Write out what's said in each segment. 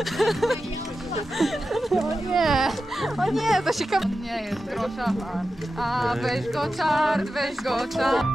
O nie, o nie, to się kam... Nie jest grosza. A weź go czart, weź go czart.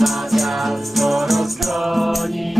Miasto rozgoni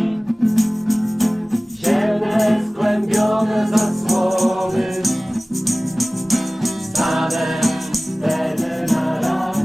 Ziemne skłębione zasłony. Stanę wtedy na raz.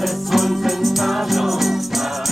Ze słońcem twarzą twarz.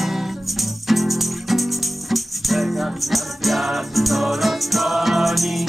Czekam na miasto rozgoni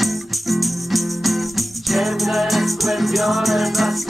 Ciemne skłębione zasłony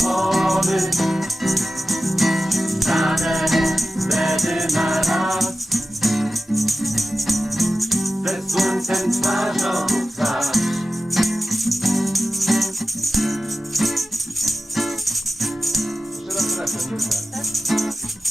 Ze słońcem twarzą w twarz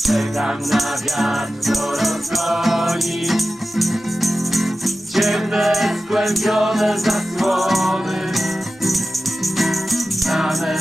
Czekam na wiatr, co rozgoni. Ciemne, skłębione zasłony. Stanę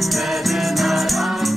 wtedy na raz.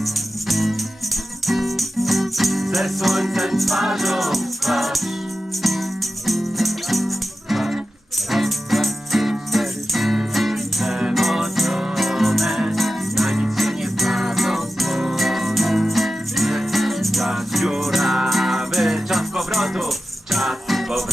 Ze słońcem twarzą twarz.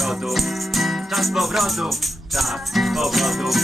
Powrotu, czas powrotu, czas powrotu.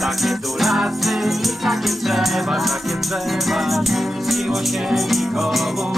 Takie tu lasy i takie drzewa, takie drzewa, nie śniło się nikomu.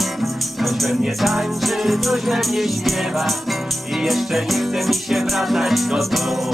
Coś we mnie tańczy, coś we mnie śpiewa. I jeszcze nie chce mi się wracać do domu.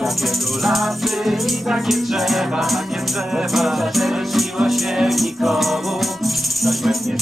Takie tu lasy i takie drzewa, takie drzewa. Nie śniło się nikomu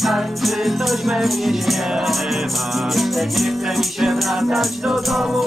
tańczy, coś we mnie Jeszcze nie chce mi się wracać do domu.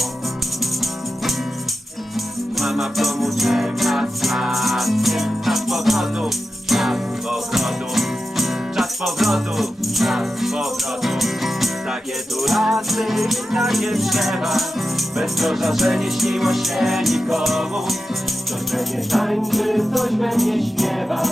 Mama w domu czeka z Czas powrotu, czas powrotu. Czas powrotu, czas powrotu. Takie tu lasy i takie drzewa Bez gorza, że nie śniło się nikomu. Coś we mnie tańczy, coś we mnie śpiewa.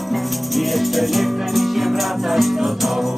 Jeszcze nie chce mi wracać do domu.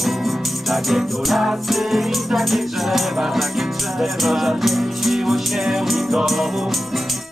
Takie tu lasy i takie drzewa, takie drzewa. Śniło się nikomu.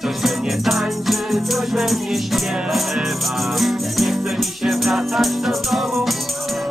Coś we mnie tańczy, coś we mnie śpiewa. Nie chce mi się wracać do domu.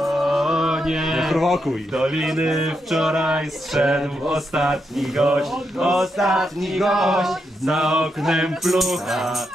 O nie prowokuj. Z doliny wczoraj zszedł ostatni gość. Ostatni gość za oknem plucha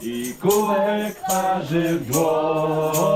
I kubek parzy w tej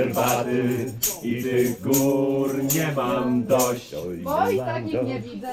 herbaty, i tych gór nie mam dość. Oj, takich nie widzę.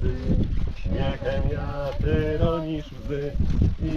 Ty, śmiechem ja, ty ronisz łzy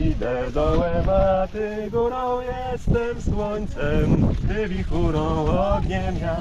Idę dołem, a ty górą jestem słońcem Ty wichurą, ogniem ja.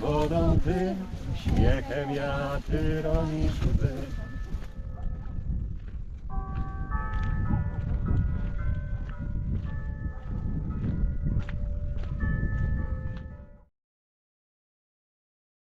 Wodą ty, śmiechem ja, ty ronisz łzy